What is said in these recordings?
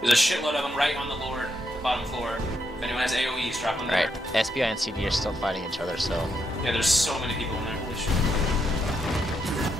There's a shitload of them right on the Lord, the bottom floor. If anyone has AoEs, drop them Right. there. SBI and CD are still fighting each other, so Yeah, there's so many people in there. Holy shit.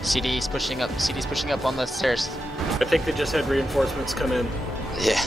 CD's pushing up. CD's pushing up on the stairs. I think they just had reinforcements come in. Yeah.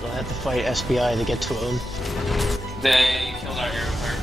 They'll have to fight SBI to get to him. They killed our arrow part.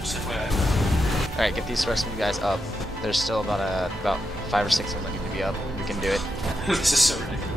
Just FYI. All right, get these rest of you guys up. There's still about a about five or six of them that need to be up. We can do it. this is so ridiculous.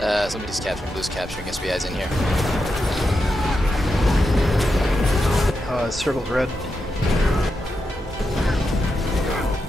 Uh, somebody's capturing. Blue's capturing. SBI's in here. Uh, circle's red.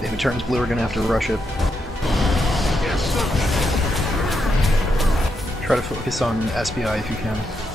If it turns blue, we're gonna have to rush it. Try to focus on SBI if you can.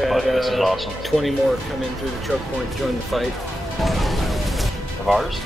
Had, fuck, this is awesome. 20 more come in through the choke point to join the fight. Of ours?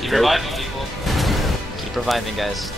Keep reviving people. Keep reviving, guys.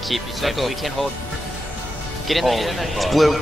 Keep. Circle. We can hold. Get in there. Get in there. fuck. Blue.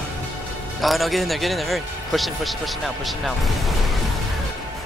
Oh no, get in there, get in there, hurry. Push in. Push in. Push in now. Push in now.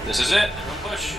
This is it. Everyone push.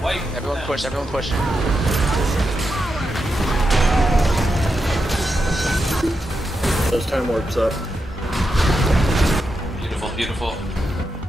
White. Everyone down. push. Everyone push. Those time warps up. Beautiful, beautiful.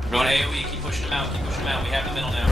Everyone AoE, keep pushing them out, keep pushing them out. We have the middle now.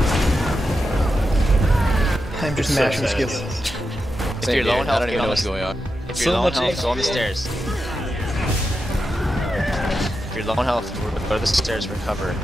I'm just mashing sad. skills. If you're low on I don't even know what's going on. If you're low on health, go on the stairs. If you're low on health, go to the stairs, recover.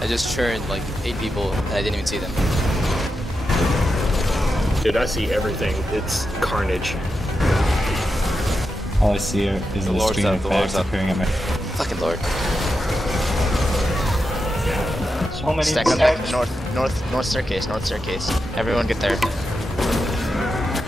I just churned like eight people and I didn't even see them. Dude, I see everything. It's carnage. All I see are- is The the, Lord's up, of the bags appearing at my. Fucking lord. So many Stack up attacks. north, north, north staircase, north staircase. Everyone get there.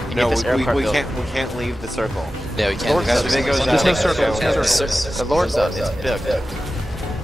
You No, we, we, we can't we can't leave the circle. Yeah, we can't. Lord's we up. gotta- If it goes Just down, take circle, yeah, take yeah. circle. The Lord's up. It's big.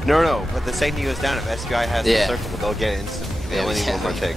No, no, but the second he goes down, if SBI has Yeah. the circle, they'll get it instantly. They Yeah, only need one more tick.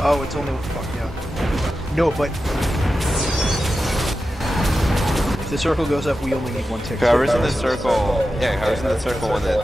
Oh, it's only fuck yeah. No, but if the circle goes up, we only need one tick. Whoever's in the circle, yeah, whoever's in the circle when the,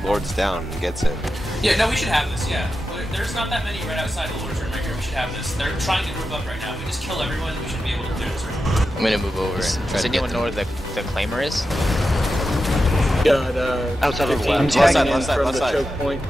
the Lord's down gets it. Yeah, no, we should have this, yeah. There's not that many right outside the Lord's Room right here. We should have this. They're trying to group up right now. If we just kill everyone, we should be able to clear this room. I'm gonna move over and try Does to get anyone know where the, the claimer is? Got uh, Outside of 15 left. coming Left side, in left side, from left the side. choke point.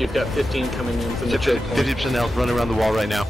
You've got 15 coming in from the choke point. 50% health running around the wall right now.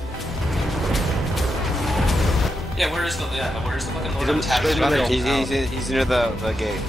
Yeah, where is the yeah, where is the fucking Lord? He's, I'm tapping he's, the middle. he's, he's, he's near the, the gate.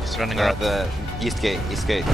He's running uh, Or around. the east gate, east gate.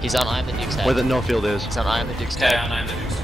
He's on I am the Duke's head. Where the no field is. He's on I am the Duke's head. Yeah, I'm the Dukes.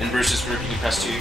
In Bruce's group, you can press two.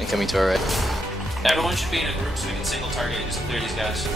And coming to our right. Everyone should be in a group so we can single target and just clear these guys.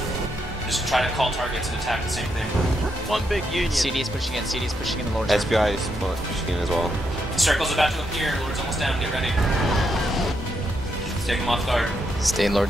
Just try to call targets and attack the same thing. One big union. CD is pushing in. CD is pushing in the Lord's room. SBI is pushing in as well. Circle's about to appear. Lord's almost down. Get ready. Let's take him off guard. Stay Room.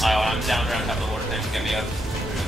Oh, I'm down around top of the Lord. Thanks. Get me up.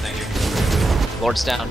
Thank you. Lord's down.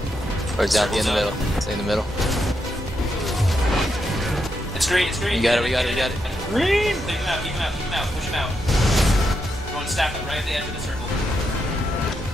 Or down in the middle. Stay in the middle. It's green. It's green. You got it, we got it, we got it. Green. Take him out. Keep him out. Keep him out. Push him out. Everyone stack up right at the edge of the circle.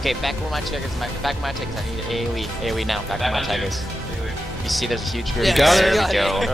Okay, back where my tigers. My, back where my tigers. I need AOE. AOE now. Back, Back where my two. tigers. Wait, wait. You see, there's a huge group. You got there it. we go.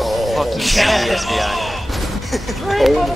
Oh, Fucking SBI.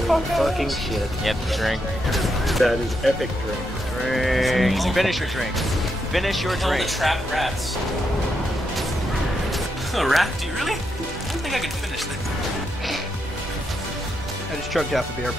holy fucking shit. Yep, drink. That is epic drink. Drink. Finish your drink. Finish your Kill the drink. trap rats. A rat? Do you really? I don't think I can finish this. I just chugged half a beer.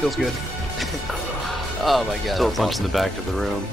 Feels good. Oh my god. Still a that was bunch in the back of the room.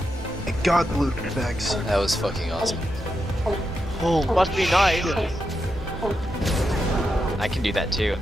I got the loot bags. That was fucking awesome. Oh, must be nice. I can do that too.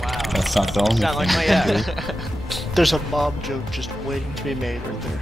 Wow. That's not the only Sound like my yeah. There's a mob joke just waiting to be made right there.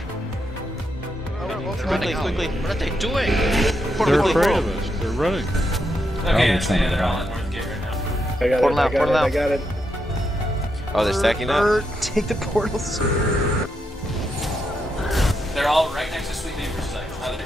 Quickly, quickly. What are they doing? They're afraid of us. They're running. Okay, Oh, yeah, so yeah, they're not all at North Gate right now. I got Portal it. out, I got portal it. out. I got it. Oh, they're stacking up? Take the portals. They're all right next to Sweet Neighbor's site. Oh,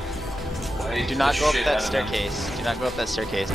they- Do not go up that out of them. staircase. Do not go up that staircase.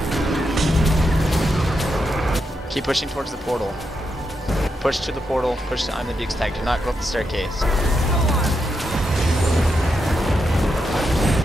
Keep pushing towards the portal. Push to the portal. Push to I'm the Duke's tag. Do not go up the staircase.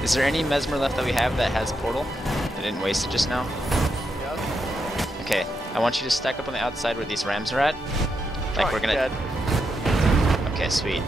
Is there any mesmer left that we have that has portal? I didn't waste it just now. Okay, I want you to stack up on the outside where these rams are at. Like we're gonna. Dead. Okay, sweet,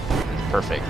perfect.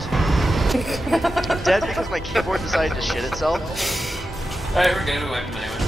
Dead because my keyboard decided to shit itself. Alright, we're good. We wiped him anyway.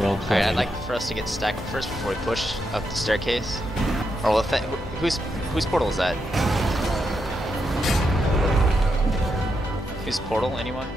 Well Alright. I'd like for us to get stacked first before we push up the staircase. Oh, or if that, wh- whose whose portal is that? Whose portal? Anyone?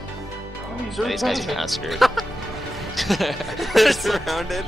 Oh, these guys are kind of screwed. They're surrounded.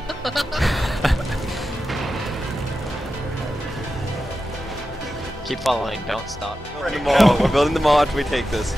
Keep following. Don't stop. Building the mall. We're building the mall after we take this.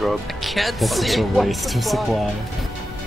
I can't That's such a waste of supply.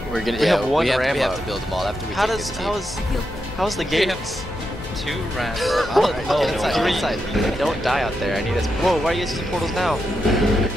We're gonna. We yeah, have one we have, ram we have to build them all after we How take does this how team. is how's the We gate? have two ramps. Oh, Oh, inside, three. inside. Don't die out there. I need us. Whoa, why are you guys using portals now?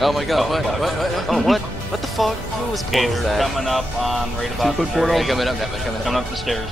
Oh my god! What? What? What? what? Oh, what? What the fuck? Whose Okay, portal is that? coming up on right about Two-foot there. portal. They're coming up now. They're coming up. Coming up the stairs.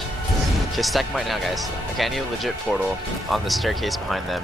Okay, stack them right now, guys. Okay, I need a legit portal on the staircase behind them.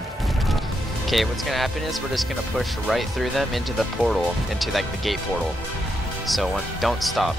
Okay, what's gonna happen is we're just gonna push right through them into the portal, into like the gate portal. So when, don't stop.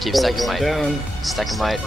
Keep stacking Going might. down. Stacking might.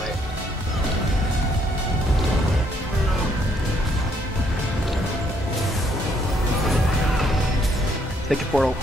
Take the portal.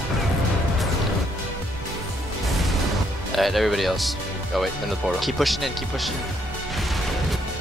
Alright, everybody else. Oh wait, into the portal. Keep pushing in, keep pushing.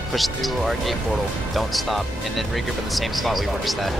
Push through our gate portal. Don't stop. And then regroup in the same spot we were just at.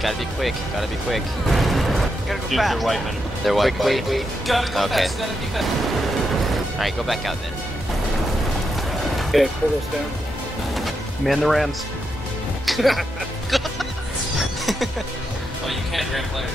Gotta be quick, gotta be quick. Gotta go Dude, fast. they're wiping. They're white. Quick, wait. Gotta go Okay. fast. Gotta be fast. Alright, go back out then. Okay, portal's down. Man the Rams. You can't ram players.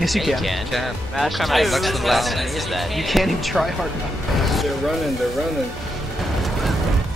Yes, you Yeah, can. you can. Smash What kind of two. sucks the blast is that? you You can't even try hard enough. They're running, they're running.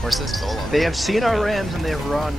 Where's this golem? They have seen our Rams and they have run.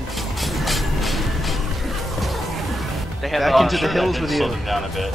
They have Back into the hills with you. Them down a bit.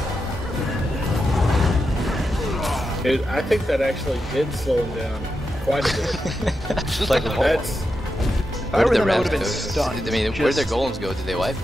It, I think that actually did slow them down quite a bit. like That's If I Where were did the them, I Rams would have been go? stunned. I mean, where did their golems go? Did they wipe?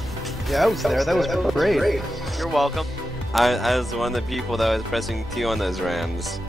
Yeah, I was there. That was great. You're welcome. I, I was one of the people that was pressing T on those Rams.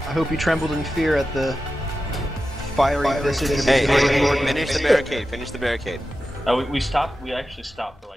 I hope you trembled in fear at the fiery visage of Hey, the hey, hey, finish the barricade. Finish the barricade. Uh, we, we stopped. We actually stopped for like